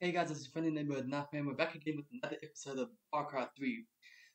Hey guys, it's your friendly neighborhood Nathman. We're back again with another episode of Far Cry 3.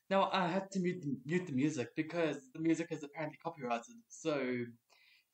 Now, I had to mute the, mute the music because the music is apparently copyrighted, so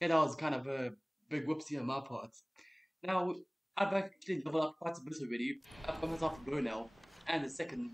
yeah, that was kind of a big whoopsie on my part. Now, I've actually leveled up quite a bit already. I've got myself a bow now, and a second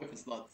weapon slot.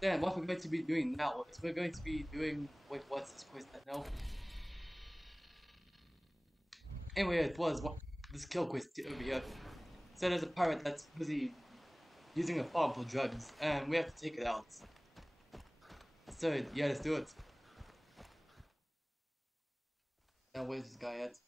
Then, what we're going to be doing now is we're going to be doing. Wait, what's this quest now? Anyway, it was what this kill quest over here. So there's a pirate that's busy using a farm for drugs, and we have to take it out. So yeah, let's do it. Now where's this guy at?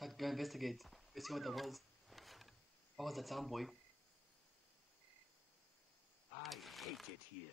Let's go investigate. Let's see what that was. What was that sound boy? I hate it here.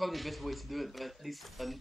Probably the best way to do it, but at least um,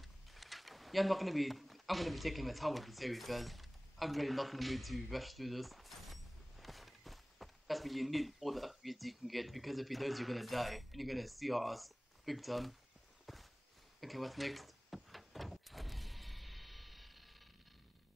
yeah, I'm not gonna be. I'm gonna be taking my time with the series, guys. I'm really not in the mood to rush through this. That's what you need all the upgrades you can get because if you don't, you're gonna die and you're gonna see our ass big time. Okay, what's next?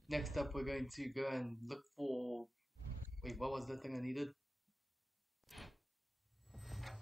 Next up, we're going to go and look for. Wait, what was the thing I needed?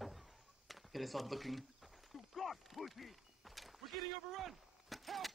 Okay, let's start looking. To God, pussy! We're getting overrun! Help!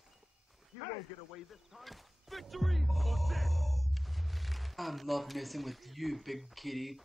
You won't get away this time. Victory or death! I'm not messing with you, big kitty.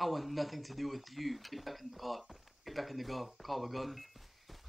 I want nothing to do with you. Get back in the car. Get back in the car. Car we're gone.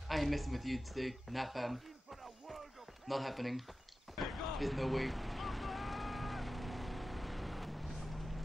I ain't messing with you today. Nah, fam. In for the world of Not happening. There's no way.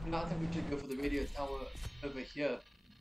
No, I think we should go for the radio tower over here.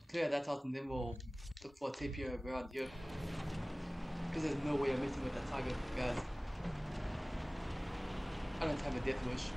Clear that out and then we'll look for a tapir around here. Because there's no way I'm messing with that target, guys. I don't have a death wish.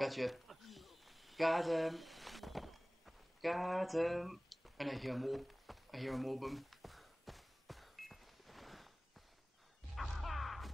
Gotcha. Got him. Got him. And I hear more. I hear a mob him.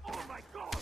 Oh my God!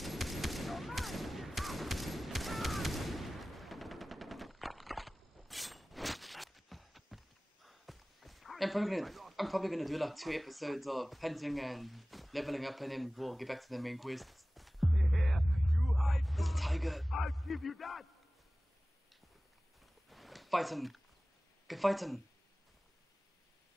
I'm probably gonna I'm probably gonna do like two episodes of hunting and leveling up and then we'll get back to the main hide! There's a tiger. I'll give you that! Fight him. Go fight him.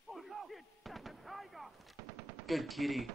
Oh tiger! Good kitty.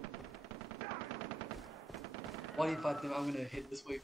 Why do you fight them? I'm gonna hit this way.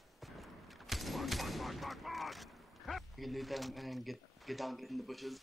You can loot them and get get down, get in the bushes.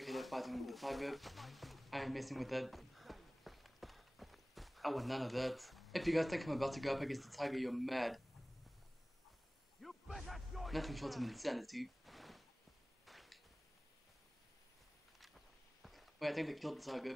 Okay, they're fighting the tiger. I ain't messing with that. I want none of that. If you guys think I'm about to go up against the tiger, you're mad. Nothing short of insanity. Wait, I think they killed the tiger.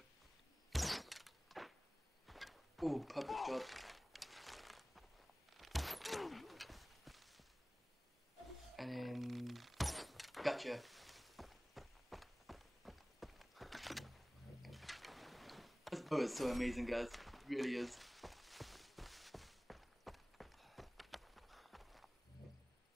Ooh, perfect shot. And then... Gotcha. This it's so amazing, guys. It really is.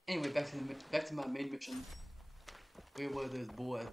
Anyway, back to the, back to my main mission. Where were those boys?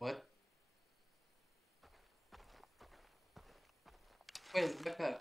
What? Where's backpack?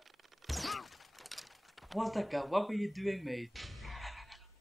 What's that guy? What were you doing, mate?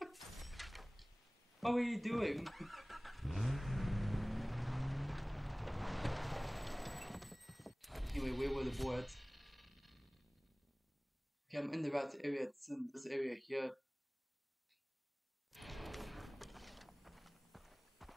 what were you doing? anyway, where were the boys? Okay, I'm in the right area. It's in this area here.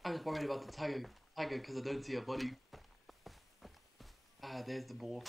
I'm just worried about the tiger, tiger because I don't see a body. Ah, there's the ball.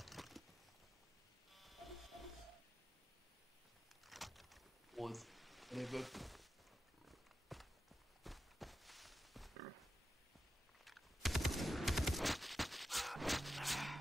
Was whatever.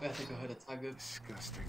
I think I heard a tiger. Disgusting.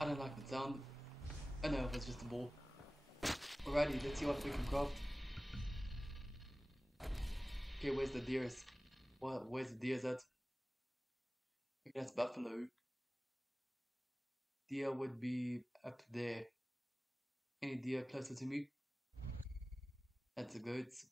I don't like the sound. I know it was just a ball. Alrighty, let's see what we can craft. Okay, where's the deers? What? Where's the deers at? Okay, that's buffalo. Deer would be up there. Any deer closer to me? That's a goats.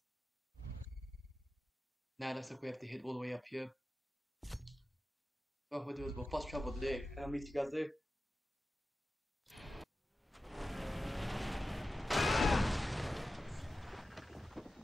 Now it looks like we have to hit all the way up here. What we'll do is we'll fast travel there, and I'll meet you guys there.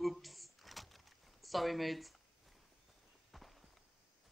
Oops. Sorry, mate.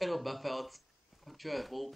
It'll buff out. I'm sure it will.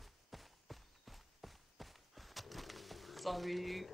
Sorry.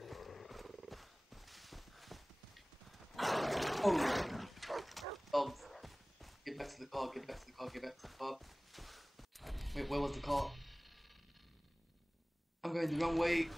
Oh. Dogs. Get back to the car, get back to the car, get back to the car. Wait, where was the car? I'm the wrong way.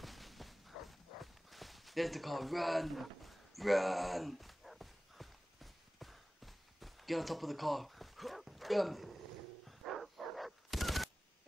There's the car. Run! Run! Get on top of the car. Um.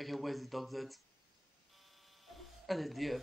Okay, where's the dogs at? And there's deer.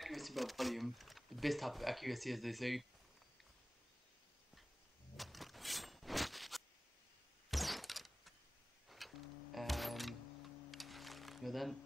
Accuracy by volume. The best type of accuracy as they say. Um, you're done.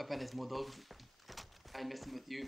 Up and there's more dogs. I'm messing with you.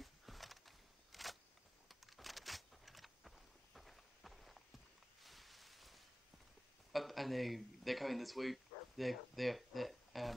Up and they they're coming this week. They they they um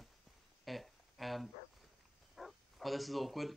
eh, um. Oh, this is awkward.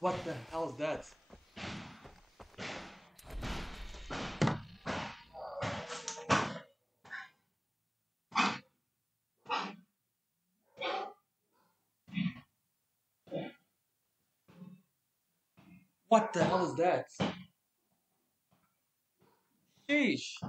What the hell is that? What the hell is that? Sheesh.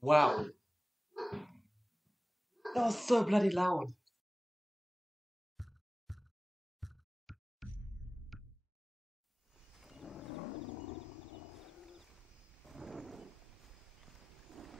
Wow. That was so bloody loud.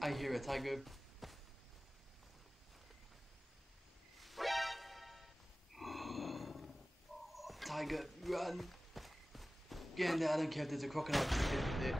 I hear a tiger. Get in there, I don't care if there's a crocodile, just get.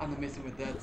I'm not messing with that.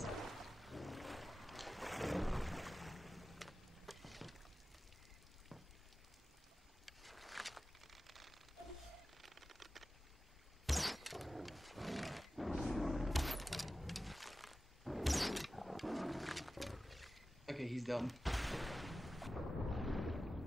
Okay, he's done.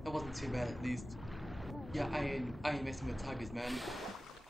That wasn't too bad at least. Yeah, I ain't, I ain't messing with tigers, man.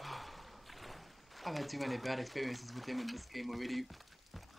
I've had too many bad experiences with them in this game already.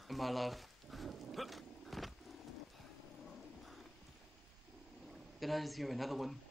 In my life. Did I just hear another one?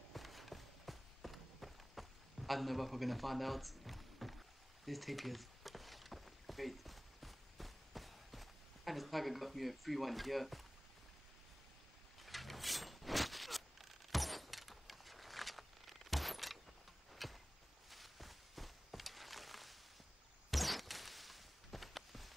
I don't know if we're gonna find out. This tape is great. And this tiger got me a free one here.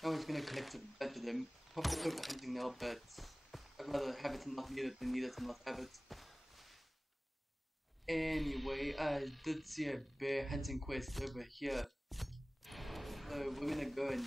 I was gonna collect a bunch of them. Probably over hunting now, but I'd rather have it and not need it than need it and not have it. Anyway, I did see a bear hunting quest over here. So we're gonna go and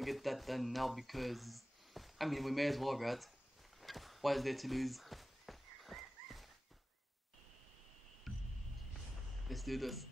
of get that done now because, I mean, we may as well, right? What is there to lose? Let's do this.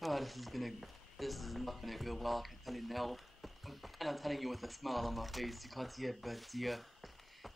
Oh, this is gonna, this is not gonna go well, I can tell you now. And I'm telling you with a smile on my face, you can't see it, but yeah,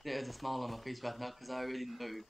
there is a smile on my face right now because I already know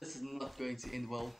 this is not going to end well.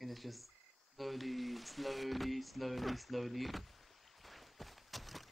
And it's just slowly, slowly, slowly, slowly.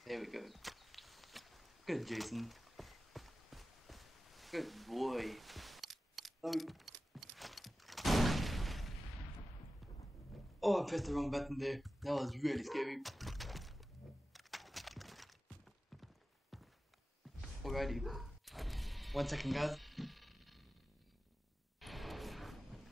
There we go. Good, Jason. Good boy. Oh. Oh, I pressed the wrong button there. That was really scary. Alrighty. One second, guys.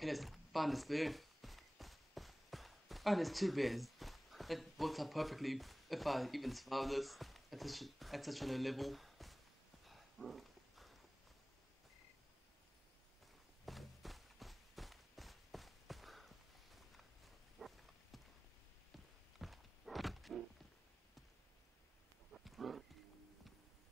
And it's fun to bear. And it's two bears. It works out perfectly if I even survive this at such, at such a low level.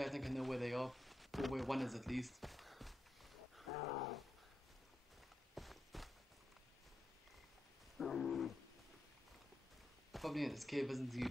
Okay, I think I know where they are. Or where one is at least. Probably in this cave, isn't he?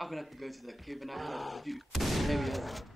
I'm gonna have to go to that cave and I'm gonna have to do.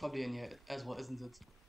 Probably in here as well, isn't it?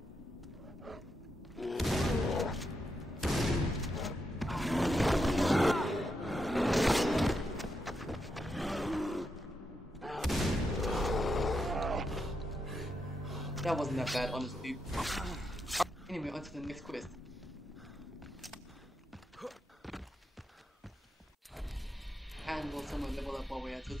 And we'll someone level up while we're at it.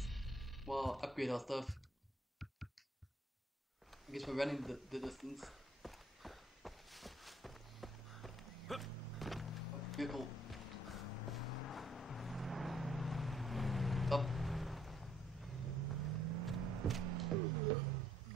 Well, upgrade our stuff. I guess we're running the, the distance. Vehicle. Stop.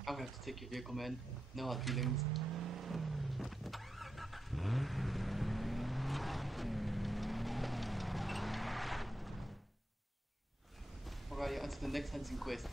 I'm gonna have to take your vehicle, man. No hard feelings. Alrighty, on to the next hunting quest.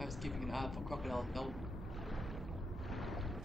I was keeping an eye for crocodiles. No.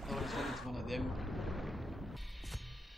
No one is running into one of them.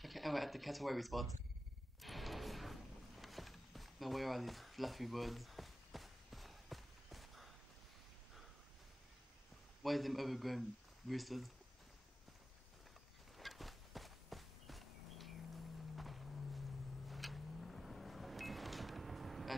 Okay, and we're at the cassowary spot. Now where are these fluffy birds? Why is them overgrown roosters?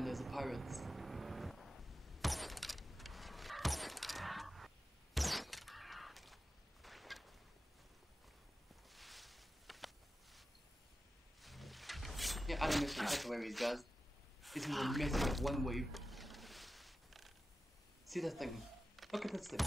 There's a pirates. Yeah, I don't miss the cassowaries, guys. This is a messing with one wave. See that thing? Look at this thing.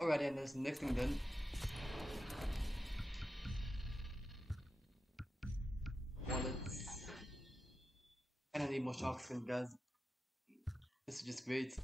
Alright, and there's the next thing then. I need more shark skin, guys. This is just great.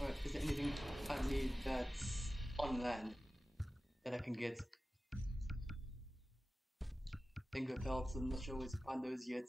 Alright, is there anything I need that's on land that I can get? Finger pelts, I'm not sure where to find those yet.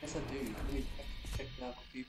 Yes, I do. Let me check, check that out quickly.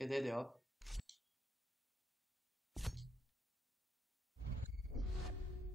Yeah, there they are.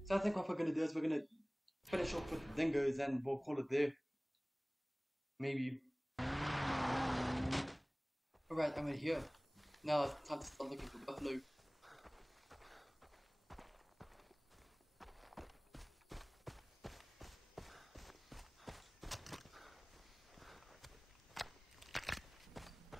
So I think what we're gonna do is we're gonna finish off with dingoes and we'll call it there. Maybe. Alright, I'm in here. Now it's time to start looking for buffalo.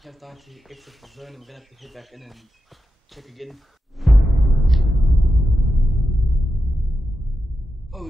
Just to exit the zone and we're gonna have to head back in and check again.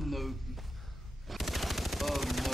Oh no. Oh no.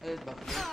There's buffalo.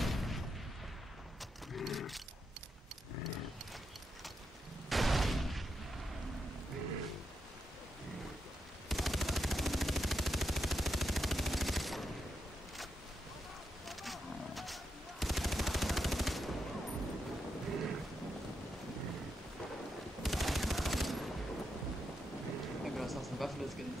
Maybe I saw some buffalo skins.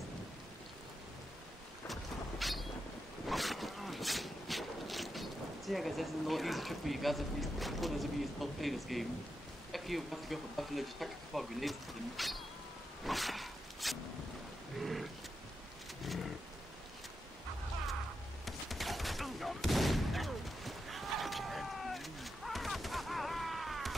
So yeah guys, this is little easy trick for you guys if you for those of you still play this game. If you want to go for buffalo, just chuck a couple of grenades them.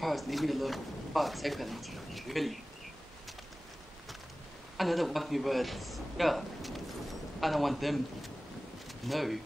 Powers leave me alone for five seconds. Really? I know don't want me words. Yeah. I don't want them. No.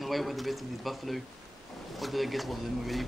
No way with the rest of these buffalo. Or did I guess one of them already?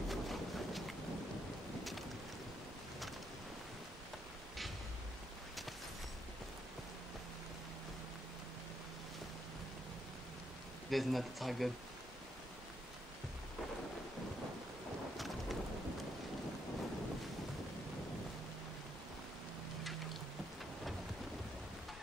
There's another tiger.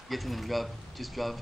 Get in and drive. Just drive.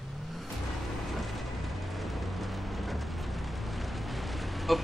Oh.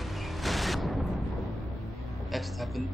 That just happened.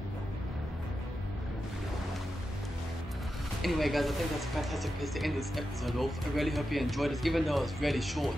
Anyway guys, I think that's a fantastic place to end this episode off. I really hope you enjoyed it, even though it's really short.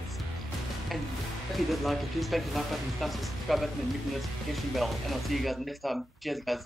And if you did like it, please smack the like button, up, subscribe button, and hit the notification bell. And I'll see you guys next time. Cheers guys.